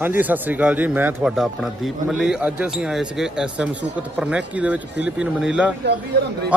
ਹਾਂਜੀ, ਸਤਿ ਸ੍ਰੀ ਅਕਾਲ ਜੀ। ਮੈਂ ਤੁਹਾਡਾ ਆਪਣਾ ਦੀਪ ਮੱਲੀ। ਅੱਜ ਅਸੀਂ ਆਏ ਸੀਗੇ ਐਸਐਮ ਸੂਕਤ ਪਰਨੈਕੀ ਦੇ ਵਿੱਚ ਫਿਲੀਪੀਨ ਮਨੀਲਾ।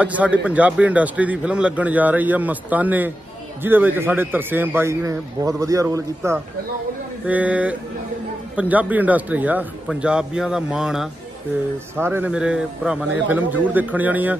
ਅੱਜ ਸਾਡੀ ਪੰਜਾਬੀ ਇੰਡਸਟਰੀ ਦੀ ਫਿਲਮ ਲੱਗਣ ਜਾ ਰਹੀ ਹੈ ਮਸਤਾਨੇ, ਜਿਹਦੇ ਵਿੱਚ ਸਾਡੇ ਤਰਸੇਮ ਬਾਈ ਨੇ ਬਹੁਤ ਵਧੀਆ ਰੋਲ ਕੀਤਾ। ਤੇ ਪੰਜਾਬੀ ਇੰਡਸਟਰੀ ਆ, ਪੰਜਾਬੀਆਂ ਦਾ ਮਾਣ ਆ। ਤੇ ਸਾਰੇ ਨੇ ਮੇਰੇ ਭਰਾਵਾਂ ਨੇ ਇਹ ਫਿਲਮ ਜ਼ਰੂਰ ਦੇਖਣ ਜਾਣੀ ਆ।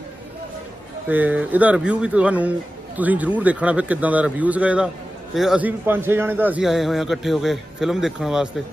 ਤੇ ਇਹਦਾ ਰਿਵਿਊ ਵੀ ਤੁਹਾਨੂੰ, ਤੁਸੀਂ ਜ਼ਰੂਰ ਦੇਖਣਾ ਫਿਰ ਕਿੱਦਾਂ ਦਾ ਰਿਵਿਊ ਸੀਗਾ ਇਹਦਾ। ਤੇ ਅਸੀਂ ਵੀ ਪੰਜ ਛੇ ਜਾਣੇ ਤਾਂ ਅਸੀਂ ਆਏ ਹੋਏ ਆ ਇਕੱਠੇ ਹੋ ਕੇ ਫਿਲਮ ਦੇਖਣ ਵਾਸਤੇ।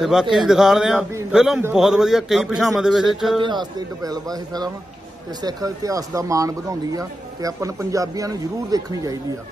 ਤੇ ਬਾਕੀ ਵੀ ਦਿਖਾੜਦੇ ਆ ਫਿਲਮ ਬਹੁਤ ਵਧੀਆ ਕਈ ਭਾਸ਼ਾਵਾਂ ਦੇ ਵਿੱਚ। ਇਤਿਹਾਸ ਤੇ ਡਿਵੈਲਪ ਆ ਇਹ ਫਿਲਮ ਤੇ ਸਿੱਖ ਇਤਿਹਾਸ ਦਾ ਮਾਣ ਵਧਾਉਂਦੀ ਆ ਤੇ ਆਪਾਂ ਨੂੰ ਪੰਜਾਬੀਆਂ ਨੂੰ ਜ਼ਰੂਰ ਦੇਖਣੀ ਚਾਹੀਦੀ ਆ।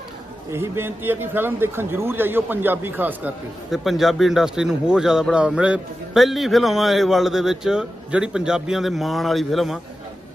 ਇਹੀ ਬੇਨਤੀ ਆ ਕਿ ਫਿਲਮ ਦੇਖਣ ਜ਼ਰੂਰ ਜਾਈਓ ਪੰਜਾਬੀ ਖਾਸ ਕਰਕੇ। ਤੇ ਪੰਜਾਬੀ ਇੰਡਸਟਰੀ ਨੂੰ ਹੋਰ ਜ਼ਿਆਦਾ ਬੜਾਵਾ ਮਿਲੇ। ਪਹਿਲੀ ਫਿਲਮ ਆ ਇਹ ਵਰਲਡ ਦੇ ਵਿੱਚ ਜਿਹੜੀ ਪੰਜਾਬੀਆਂ ਦੇ ਮਾਣ ਵਾਲੀ ਫਿਲਮ ਆ।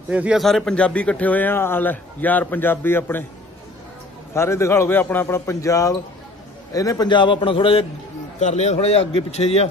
ਤੇ ਅਸੀਂ ਆ ਸਾਰੇ ਪੰਜਾਬੀ ਇਕੱਠੇ ਹੋਏ ਆ। ਆ ਲੈ ਯਾਰ ਪੰਜਾਬੀ ਆਪਣੇ। ਸਾਰੇ ਦਿਖਾ ਲਓਗੇ ਆਪਣਾ ਆਪਣਾ ਪੰਜਾਬ। ਇਹਨੇ ਪੰਜਾਬ ਆਪਣਾ ਥੋੜਾ ਜਿਹਾ ਕਰ ਲਿਆ ਥੋੜਾ ਜਿਹਾ ਅੱਗੇ ਪਿੱਛੇ ਜਿਹਾ।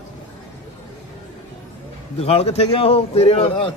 ਦਿਖਾਲ ਕਿੱਥੇ ਗਿਆ ਉਹ ਤੇਰੇ ਵਾਲਾ?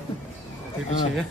ਪਿੱਛੇ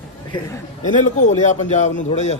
ਇਹਨੇ ਲੁਕੋ ਲਿਆ ਪੰਜਾਬ ਨੂੰ ਥੋੜਾ ਜਿਹਾ।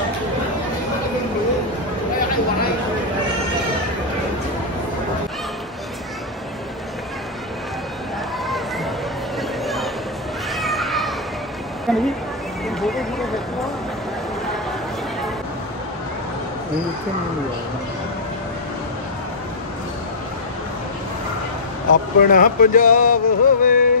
ਆਪਣਾ ਪੰਜਾਬ ਹੋਵੇ,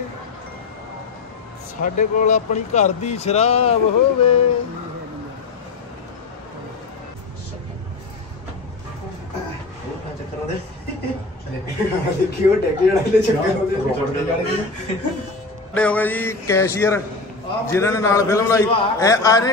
ਸਾਡੇ ਕੋਲ ਆਪਣੀ ਘਰ ਦੀ ਸ਼ਰਾਬ ਹੋਵੇ। ਦੇਖਿਓ ਟੈਕੇ ਜਿਹੜਾ ਇਹਦੇ ਚੱਕਰ ਉਹਦੇ ਸਾਡੇ ਹੋ ਗਏ ਜੀ ਕੈਸ਼ੀਅਰ, ਜਿਨ੍ਹਾਂ ਨੇ ਨਾਲ ਫਿਲਮ ਲਾਈ ਐ ਆਨੇ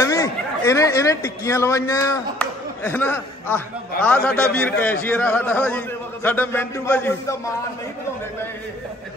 ਐਵੇਂ ਇਹਨੇ ਇਹਨੇ ਟਿੱਕੀਆਂ ਲਵਾਈਆਂ ਆ। ਇਹ ਆ ਸਾਡਾ ਵੀਰ ਕੈਸ਼ੀਅਰ ਆ ਸਾਡਾ ਭਾਜੀ। ਸਾਡਾ ਮੈਂਟੂ ਭਾਜੀ। ਦਾ ਨਹੀਂ ਵਧਾਉਂਦੇ ਪਏ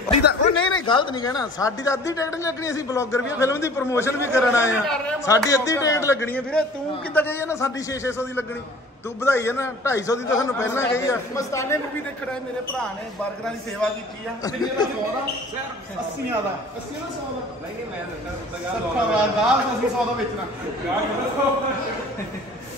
ਸਾਡੀ ਤਾਂ ਉਹ ਨਹੀਂ ਨਹੀਂ ਗਲਤ ਨਹੀਂ ਕਹਿਣਾ। ਸਾਡੀ ਤਾਂ ਅੱਧੀ ਟਿਕਟ ਨਹੀਂ ਲੱਗਣੀ ਅਸੀਂ ਬਲੌਗਰ ਵੀ ਆ ਫਿਲਮ ਦੀ ਪ੍ਰੋਮੋਸ਼ਨ ਵੀ ਕਰਨ ਆਏ ਆ। ਸਾਡੀ ਅੱਧੀ ਟਿਕਟ ਲੱਗਣੀ ਹੈ ਵੀਰੇ। ਤੂੰ ਕਿੱਦਾਂ ਕਹੀ ਨਾ ਸਾਡੀ 6-600 ਦੀ ਲੱਗਣੀ। ਤੂੰ ਵਧਾਈ ਹੈ ਨਾ 250 ਦੀ ਤਾਂ ਸਾਨੂੰ ਪਹਿਲਾਂ ਕਹੀ ਆ। ਮਸਤਾਨੇ ਮੂਵੀ ਦੇਖਣਾ ਹੈ ਮੇਰੇ ਭਰਾ ਨੇ 버ਗਰਾਂ ਦੀ ਸੇਵਾ ਕੀਤੀ ਆ। ਕਿੰਨੇ ਦਾ 100 ਦਾ? 80 ਦਾ। 80 ਦਾ 100 ਦਾ? ਨਹੀਂ ਨਹੀਂ ਮੈਂ ਦੱਸਦਾ ਦਾ ਅਸੀਂ 100 ਦਾ ਵੇਚਣਾ।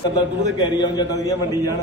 ਕੱਲਾ ਤੂੰ ਤੇ ਕੈਰੀ ਆਉਂ ਜੱਟਾਂ ਦੀਆਂ ਮੰਡੀ ਜਾਣ।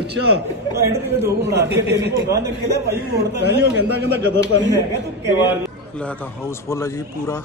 ਅੱਛਾ। ਉਹ ਐਂਡ ਤੇ ਦੋ ਬਣਾ ਕੇ ਤੇਰੇ ਕੋ ਗਾਂ ਨੇ ਕਿਹਦਾ ਭਾਈ ਮੋੜ ਤਾਂ ਉਹ ਕਹਿੰਦਾ ਕਹਿੰਦਾ ਗਦਰ ਤਾਂ ਨਹੀਂ। ਹੈਗਾ ਤੂੰ ਕੈਰੀ ਲੈ ਤਾਂ ਹਾਊਸਫੁੱਲ ਹੈ ਜੀ ਪੂਰਾ।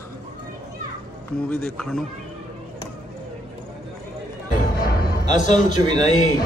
ਮੂਵੀ ਦੇਖਣ ਨੂੰ। ਅਸਲ ਚ ਵੀ ਨਹੀਂ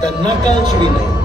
ਤੇ ਨਕਲ ਚ ਵੀ ਨਹੀਂ।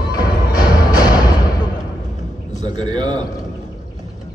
ਜ਼ਕਰਿਆ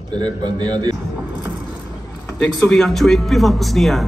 ਤੇਰੇ ਬੰਦਿਆਂ ਦੀ 120 ਚੋਂ ਇੱਕ ਵੀ ਵਾਪਸ ਨਹੀਂ ਆਇਆ।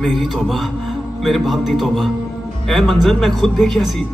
ਮੇਰੀ ਤੋਬਾ ਮੇਰੇ ਬਾਪ ਦੀ ਤੋਬਾ। ਇਹ ਮੰਜ਼ਰ ਮੈਂ ਖੁਦ ਦੇਖਿਆ ਸੀ।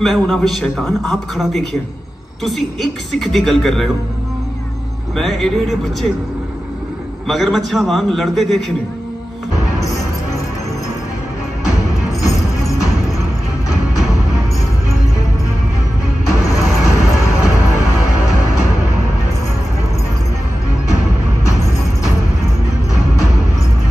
ਮੈਂ ਉਹਨਾਂ ਵਿੱਚ ਸ਼ੈਤਾਨ ਆਪ ਖੜਾ ਦੇਖਿਆ। ਤੁਸੀਂ ਇੱਕ ਸਿੱਖ ਦੀ ਗੱਲ ਕਰ ਰਹੇ ਹੋ। ਮੈਂ ਏਡੇ ਏਡੇ ਬੱਚੇ। ਮਗਰ ਮੱਛਾਂ ਵਾਂਗ ਲੜਦੇ ਦੇਖੇ ਨੇ।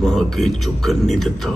ਮਾਂ ਅੱਗੇ ਝੁਕਣ ਨਹੀਂ ਦਿੱਤਾ।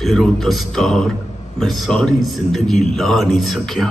ਫਿਰ ਉਹ ਦਸਤਾਰ ਮੈਂ ਸਾਰੀ ਜ਼ਿੰਦਗੀ ਲਾ ਨਹੀਂ ਸਕਿਆ।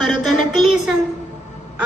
ਪਰ ਉਹ ਤਾਂ ਨਕਲੀ ਸੰ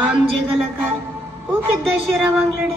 ਆਮ ਜੇ ਕਲਾਕਾਰ ਉਹ ਕਿੱਦਾਂ ਸ਼ੇਰਾ ਵਾਂਗ ਲੜੇ?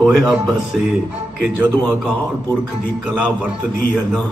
ਹੋਇਆ ਬਸ ਇਹ ਕਿ ਜਦੋਂ ਆਕਾਰ ਪੁਰਖ ਦੀ ਕਲਾ ਵਰਤਦੀ ਹੈ ਨਾ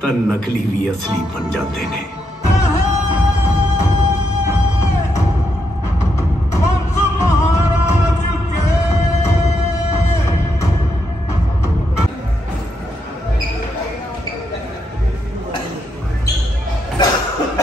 ਤਾਂ ਨਕਲੀ ਵੀ ਅਸਲੀ ਬਣ ਜਾਂਦੇ ਨੇ।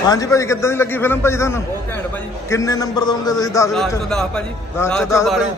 ਹਾਂਜੀ ਭਾਜੀ ਕਿੱਦਾਂ ਦੀ ਲੱਗੀ ਫਿਲਮ ਭਾਜੀ ਤੁਹਾਨੂੰ? ਬਹੁਤ ਘੈਂਟ ਭਾਜੀ। ਕਿੰਨੇ ਨੰਬਰ ਦੋਗੇ ਤੁਸੀਂ 10 10 ਵਿੱਚ ਤੋਂ 10 ਭਾਜੀ। 10 ਚ 10 ਭਾਜੀ।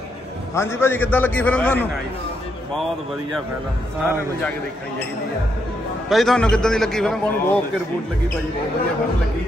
ਹਾਂਜੀ ਭਾਜੀ ਕਿੱਦਾਂ ਲੱਗੀ ਫਿਲਮ ਤੁਹਾਨੂੰ? ਬਹੁਤ ਵਧੀਆ ਫਿਲਮ ਸਾਰਿਆਂ ਨੂੰ ਜਾ ਕੇ ਦੇਖਣੀ ਚਾਹੀਦੀ ਆ। ਭਾਜੀ ਤੁਹਾਨੂੰ ਕਿੱਦਾਂ ਦੀ ਲੱਗੀ ਫਿਲਮ ਨੂੰ ਬਹੁਤ ਕੇ ਰਿਪੋਰਟ ਲੱਗੀ ਭਾਜੀ ਬਹੁਤ ਵਧੀਆ ਫਿਲਮ ਲੱਗੀ।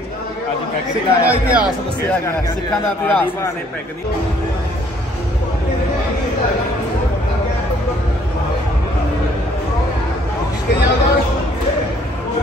ਅੱਜ ਪੈਗ ਸਿੱਖਾਂ ਦਾ ਇਤਿਹਾਸ ਦੱਸਿਆ ਗਿਆ ਸਿੱਖਾਂ ਦਾ ਇਤਿਹਾਸ ਭਾਣੇ ਪੈਗ ਨਹੀਂ।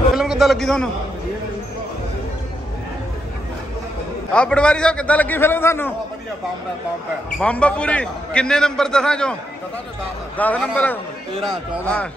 ਫਿਲਮ ਕਿੱਦਾਂ ਲੱਗੀ ਤੁਹਾਨੂੰ? ਆ ਪਟਵਾਰੀ ਸਾਹਿਬ ਕਿੱਦਾਂ ਲੱਗੀ ਫਿਲਮ ਤੁਹਾਨੂੰ? ਵਧੀਆ ਬੰਬ ਹੈ ਬੰਬ ਹੈ। ਬੰਬ ਪੂਰੀ? ਕਿੰਨੇ ਨੰਬਰ ਦਸਾਂ ਚੋਂ? 10 ਨੰਬਰ 13 14 ਹਾਂ।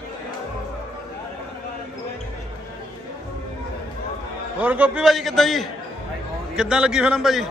ਹੋਰ ਗੋਪੀ ਭਾਜੀ ਕਿੱਦਾਂ ਜੀ? ਕਿੱਦਾਂ ਲੱਗੀ ਫਿਲਮ ਭਾਜੀ?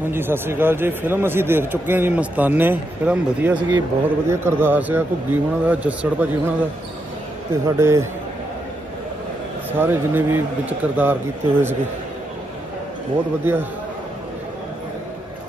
ਹਾਂਜੀ, ਸਤਿ ਸ੍ਰੀ ਅਕਾਲ ਜੀ। ਫਿਲਮ ਅਸੀਂ ਦੇਖ ਚੁੱਕੇ ਹਾਂ ਜੀ, ਮਸਤਾਨੇ। ਫਿਲਮ ਵਧੀਆ ਸੀਗੀ, ਬਹੁਤ ਵਧੀਆ ਕਿਰਦਾਰ ਸੀਗਾ, ਘੁੱਗੀ ਹੋਣਾ ਦਾ, ਜੱਸੜ ਭਾਜੀ ਹੋਣਾ ਦਾ। ਤੇ ਸਾਡੇ ਸਾਰੇ ਜਿੰਨੇ ਵੀ ਵਿੱਚ ਕਿਰਦਾਰ ਕੀਤੇ ਹੋਏ ਸੀਗੇ, ਬਹੁਤ ਵਧੀਆ।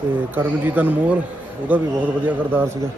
ਤੇ ਕਰਮਜੀਤ ਅਨਮੋਲ, ਉਹਦਾ ਵੀ ਬਹੁਤ ਵਧੀਆ ਕਿਰਦਾਰ ਸੀਗਾ।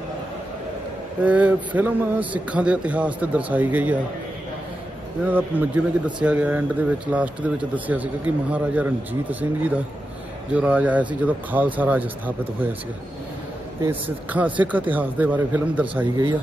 ਤੇ ਫਿਲਮ ਸਿੱਖਾਂ ਦੇ ਇਤਿਹਾਸ ਤੇ ਦਰਸਾਈ ਗਈ ਆ। ਇਹਨਾਂ ਦਾ ਜਿਵੇਂ ਕਿ ਦੱਸਿਆ ਗਿਆ ਐਂਡ ਦੇ ਵਿੱਚ ਲਾਸਟ ਦੇ ਵਿੱਚ ਦੱਸਿਆ ਸੀਗਾ ਕਿ ਮਹਾਰਾਜਾ ਰਣਜੀਤ ਸਿੰਘ ਜੀ ਦਾ ਜੋ ਰਾਜ ਆਇਆ ਸੀ, ਜਦੋਂ ਖਾਲਸਾ ਰਾਜ ਸਥਾਪਿਤ ਹੋਇਆ ਸੀਗਾ। ਤੇ ਸਿੱਖਾਂ, ਸਿੱਖ ਇਤਿਹਾਸ ਦੇ ਬਾਰੇ ਫਿਲਮ ਦਰਸਾਈ ਗਈ ਆ।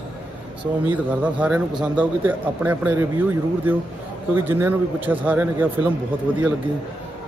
ਸੋ ਉਮੀਦ ਕਰਦਾ ਸਾਰਿਆਂ ਨੂੰ ਪਸੰਦ ਆਊਗੀ ਤੇ ਆਪਣੇ ਆਪਣੇ ਰਿਵਿਊ ਜ਼ਰੂਰ ਦਿਓ, ਕਿਉਂਕਿ ਜਿੰਨਿਆਂ ਨੂੰ ਵੀ ਪੁੱਛਿਆ, ਸਾਰਿਆਂ ਨੇ ਕਿਹਾ ਫਿਲਮ ਬਹੁਤ ਵਧੀਆ ਲੱਗੀ,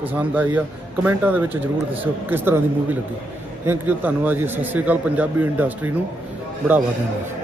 ਪਸੰਦ ਆਈ ਆ। ਕਮੈਂਟਾਂ ਦੇ ਵਿੱਚ ਜ਼ਰੂਰ ਦੱਸਿਓ ਕਿਸ ਤਰ੍ਹਾਂ ਦੀ ਮੂਵੀ ਲੱਗੀ। ਥੈਂਕ ਯੂ ਧੰਨਵਾਦ ਜੀ। ਸਤਿ ਸ੍ਰੀ ਅਕਾਲ, ਪੰਜਾਬੀ ਇੰਡਸਟਰੀ ਨੂੰ ਬੜਾਵਾ ਦੇਣ ਲਈ।